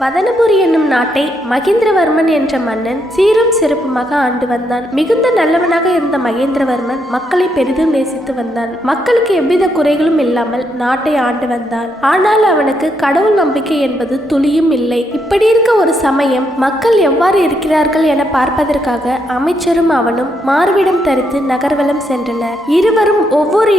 வதனபுரி என்னும் நாட்டை மகேந்திரவர்மன் என்ற மன்னன் சீரும் சிறப்புமாக ஆண்டு வந்தான். மிகுந்த நல்லவனாக இருந்த மகேந்திரவர்மன் மக்களை பெரிதும் நேசித்து வந்தான். மக்களுக்கு எவ்வித குறைகளும் இல்லாமல் நாட்டை ஆண்டு வந்தான். ஆனால் அவனுக்கு கடவுள் நம்பிக்கை என்பது துளியும் இல்லை. இப்படி இருக்க ஒரு சமயம் மக்கள் எவ்வாறு இருக்கிறார்கள் என பார்ப்பதற்காக அமைச்சரும் அவனும் மார்பிடம் தரித்து நகர்வலம் சென்றனர். இருவரும் ஒவ்வொரு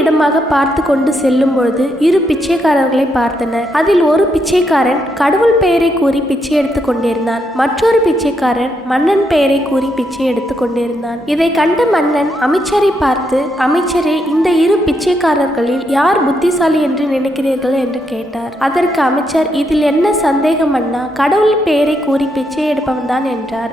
இடமாக பார்த்து கொண்டு செல்லும் பொழுது இரு பிச்சைக்காரர்களை பார்த்தனர். அதில் ஒரு பிச்சைக்காரன் கடவுள் பெயரை கூறி பிச்சை எடுத்துக் கொண்டிருந்தான். மற்றொரு பிச்சைக்காரன் மன்னன் பெயரை கூறி பிச்சை எடுத்துக் கொண்டிருந்தான். இதை கண்ட மன்னன் அமைச்சரை பார்த்து அமைச்சரே இந்த இரு பிச்சைக்காரர்களில் யார் புத்திசாலி என்று நினைக்கிறீர்கள்? என்று கேட்டார். அதற்கு அமைச்சர் இதில் என்ன சந்தேகம் அண்ணா? கடவுள் பெயரை கூறி பிச்சை எடுப்பவன் தான் என்றார்.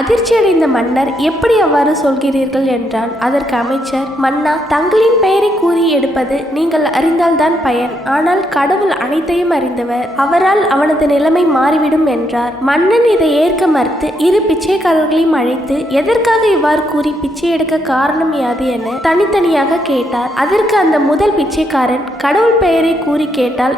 அதிர்ச்சி அடைந்த மன்னர் எப்படி அவ்வாறு சொல்கிறீர்கள்? என்றான். அதற்கு அமைச்சர் மன்னா தங்களின் பெயரை கூறி எடுப்பது நீங்கள் அறிந்தால்தான் பயன். ஆனால் கடவுள் அனைத்தையும் அறிந்தவர். அவரால் அவனது நிலைமை மாறிவிடும் என்றார். மன்னன் இதை ஏற்க மறுத்து இரு பிச்சைக்காரர்களையும் அழைத்து எதற்காக இவ்வாறு கூறி பிச்சை எடுக்க காரணம் யாது என தனித்தனியாக கேட்டார். அதற்கு அந்த முதல் பிச்சைக்காரன் கடவுள் பெயரை கூறி கேட்டால்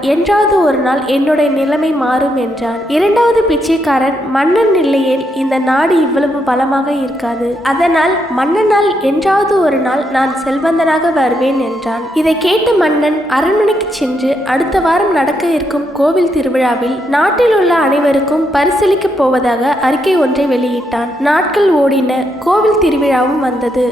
என்றாவது ஒரு நாள் என்னுடைய நிலைமை மாறும் என்றான். இரண்டாவது பிச்சைக்காரன் மன்னன் இல்லையேல் இந்த நாடு இவ்வளவு பலமாக இருக்காது. அதனால் மன்னனால் என்றாவது ஒரு நாள் நான் செல்வந்தனாக வருவேன் என்றான். இதை கேட்ட மன்னன் அரண்மனைக்கு சென்று அடுத்த வாரம் நடக்க இருக்கும் கோவில் திருவிழாவில் நாட்டில் உள்ள அனைவரும் அனைவருக்கும் பரிசீலிக்க போவதாக அறிக்கை ஒன்றை வெளியிட்டான். நாட்கள் ஓடின. கோவில் திருவிழாவும் வந்தது.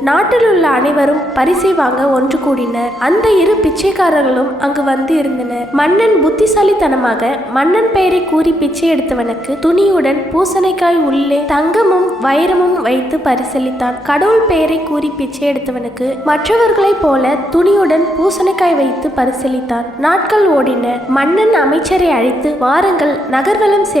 நாட்டில் உள்ள அனைவரும் பரிசை வாங்க ஒன்று கூடினர். அந்த இரு பிச்சைக்காரர்களும் அங்கு வந்து இருந்தனர் மன்னன் புத்திசாலித்தனமாக மன்னன் பெயரை கூறி பிச்சை எடுத்தவனுக்கு துணியுடன் பூசணிக்காய் உள்ளே தங்கமும் வைரமும் வைத்து பரிசளித்தான் கடவுள் பெயரை கூறி பிச்சை எடுத்தவனுக்கு மற்றவர்களைப் போல துணியுடன் பூசணிக்காய் வைத்து பரிசளித்தான் நாட்கள் ஓடின. மன்னன் அமைச்சரை அழைத்து வாருங்கள் நகர்வலம்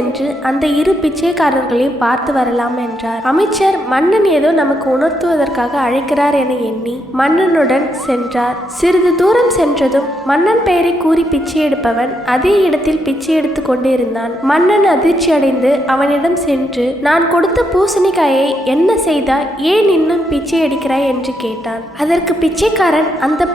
சென்று அந்த இரு பிச்சைக்காரர்களையும் பார்த்து வரலாம் என்றார். அமைச்சர் மன்னன் ஏதோ நமக்கு உணர்த்துவதற்காக அழைக்கிறார் என எண்ணி மன்னனுடன் சென்றார். சிறிது தூரம் சென்றதும் மன்னன் பெயரை கூறி பிச்சை எடுப்பவன் அதே இடத்தில் பிச்சை எடுத்து கொண்டிருந்தான். மன்னன் அதிர்ச்சி அடைந்து அவனிடம் சென்று நான் கொடுத்த பூசணிக்காயை என்ன செய்தாய்? ஏன் இன்னும் பிச்சை எடுக்கிறாய்? என்று கேட்டான். அதற்கு பிச்சைக்காரன் அந்த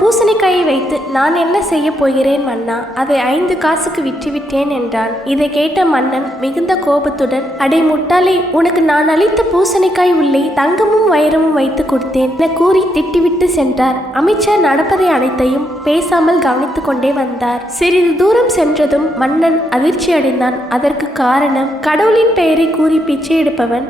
பூசணிக்காயை வைத்து நான் என்ன செய்ய போகிறேன் மன்னா? அதை ஐந்து காசுக்கு விற்றுவிட்டேன் என்றான். இதை கேட்ட மன்னன் மிகுந்த கோபத்துடன் அடே முட்டாளே உனக்கு நான் அளித்த பூசணிக்காய் உள்ளே தங்கமும் வைரமும் வைத்து கொடுத்தேன் என கூறி திட்டிவிட்டு சென்றார். அமைச்சர் நடப்பதை அனைத்தையும் பேசாமல் கவனித்துக் கொண்டே வந்தார். சிறிது தூரம் சென்றதும் மன்னன் அதிர்ச்சி அடைந்தான். அதற்கு காரணம் கடவுளின் பெயரை கூறி பிச்சை எடுப்பவன்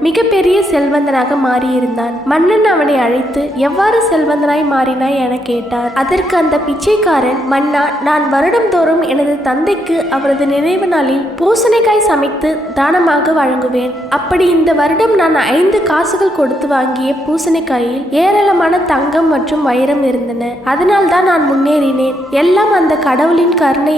மிகப்பெரிய செல்வந்தனாக மாறியிருந்தான். மன்னன் அவனை அழைத்து எவ்வாறு செல்வந்தனாய் மாறினாய்? என கேட்டார். அதற்கு அந்த பிச்சைக்காரன் மன்னா நான் வருடம்தோறும் எனது தந்தைக்கு அவரது நினைவு நாளில் பூசணிக்காய் சமைத்து தானமாக வழங்குவேன். அப்படி இந்த வருடம் நான் ஐந்து காசுகள் கொடுத்து வாங்கிய பூசணிக்காயில் ஏராளமான தங்கம் மற்றும் வைரம் இருந்தன. அதனால் தான் நான் முன்னேறினேன். எல்லாம் அந்த கடவுளின் கருணை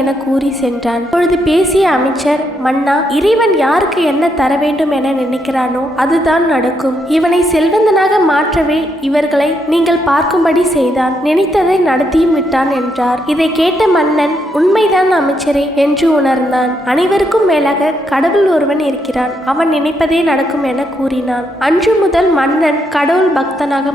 என கூறி சென்றான். பொழுது பேசிய அமைச்சர் மன்னா இறைவன் யாருக்கு என்ன தர வேண்டும் என நினைக்கிறானோ அதுதான் நடக்கும். இவனை செல்வந்தனாக மாற்றவே இவர்களை நீங்கள் பார்க்கும்படி செய்தான். நினைத்ததை நடத்தியும் விட்டான் என்றார். இதை கேட்ட மன்னன் உண்மைதான் அமைச்சரே என்று உணர்ந்தான். அனைவருக்கும் மேலாக கடவுள் ஒருவன் இருக்கிறான். அவன் நினைப்பதே நடக்கும் என கூறினான். அன்று முதல் மன்னன் கடவுள் பக்தனாக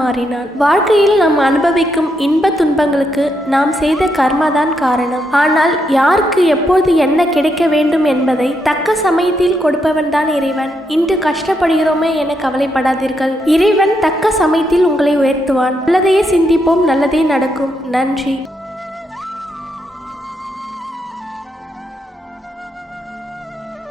மாறினான். வாழ்க்கையில் நாம் அனுபவிக்கும் இன்ப துன்பங்களுக்கு நாம் செய்த கர்மாதான் காரணம். ஆனால் யாருக்கு எப்போது என்ன கிடைக்க வேண்டும் என்பதை தக்க சமயத்தில் கொடுப்பவன் தான் இறைவன். இன்று கஷ்டப்படுகிறோமே என கவலைப்படாதீர்கள். இறைவன் தக்க சமயத்தில் உங்களை உயர்த்துவான். நல்லதையே சிந்திப்போம் நல்லதே நடக்கும். நன்றி.